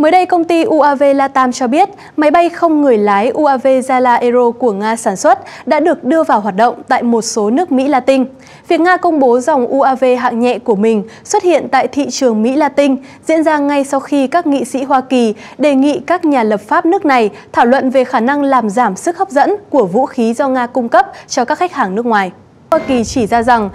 Mới đây, công ty UAV Latam cho biết máy bay không người lái UAV Zala Aero của Nga sản xuất đã được đưa vào hoạt động tại một số nước Mỹ Latin. Việc Nga công bố dòng UAV hạng nhẹ của mình xuất hiện tại thị trường Mỹ Latin diễn ra ngay sau khi các nghị sĩ Hoa Kỳ đề nghị các nhà lập pháp nước này thảo luận về khả năng làm giảm sức hấp dẫn của vũ khí do Nga cung cấp cho các khách hàng nước ngoài. Hoa Kỳ chỉ ra rằng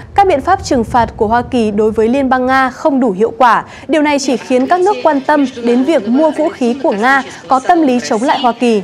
các biện pháp trừng phạt của Hoa Kỳ đối với Liên bang Nga không đủ hiệu quả. Điều này chỉ khiến các nước quan tâm đến việc mua vũ khí của Nga có tâm lý chống lại Hoa Kỳ.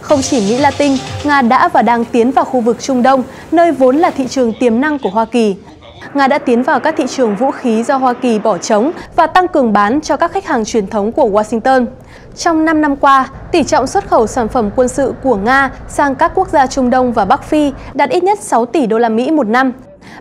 Không chỉ Mỹ Latin, Nga đã và đang tiến vào khu vực Trung Đông, nơi vốn là thị trường tiềm năng của Hoa Kỳ. Nga đã tiến vào các thị trường vũ khí do Hoa Kỳ bỏ trống và tăng cường bán cho các khách hàng truyền thống của Washington. Trong 5 năm qua, tỷ trọng xuất khẩu sản phẩm quân sự của Nga sang các quốc gia Trung Đông và Bắc Phi đạt ít nhất 6 tỷ đô la Mỹ một năm.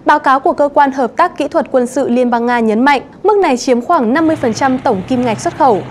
Báo cáo của Cơ quan Hợp tác Kỹ thuật Quân sự Liên bang Nga nhấn mạnh mức này chiếm khoảng 50% tổng kim ngạch xuất khẩu,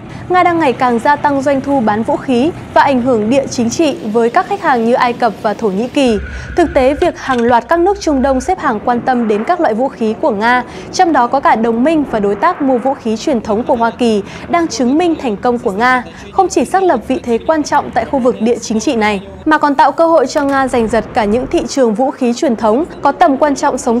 Nga đang ngày càng gia tăng doanh thu bán vũ khí và ảnh hưởng địa chính trị với các khách hàng như Ai Cập và Thổ Nhĩ Kỳ. Thực tế, việc hàng loạt các nước Trung Đông xếp hàng quan tâm đến các loại vũ khí của Nga, trong đó có cả đồng minh và đối tác mua vũ khí truyền thống của Hoa Kỳ, đang chứng minh thành công của Nga, không chỉ xác lập vị thế quan trọng tại khu vực địa chính trị này, mà còn tạo cơ hội cho Nga giành giật cả những thị trường vũ khí truyền thống có tầm quan trọng sống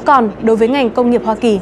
còn đối với ngành công nghiệp Hoa Kỳ.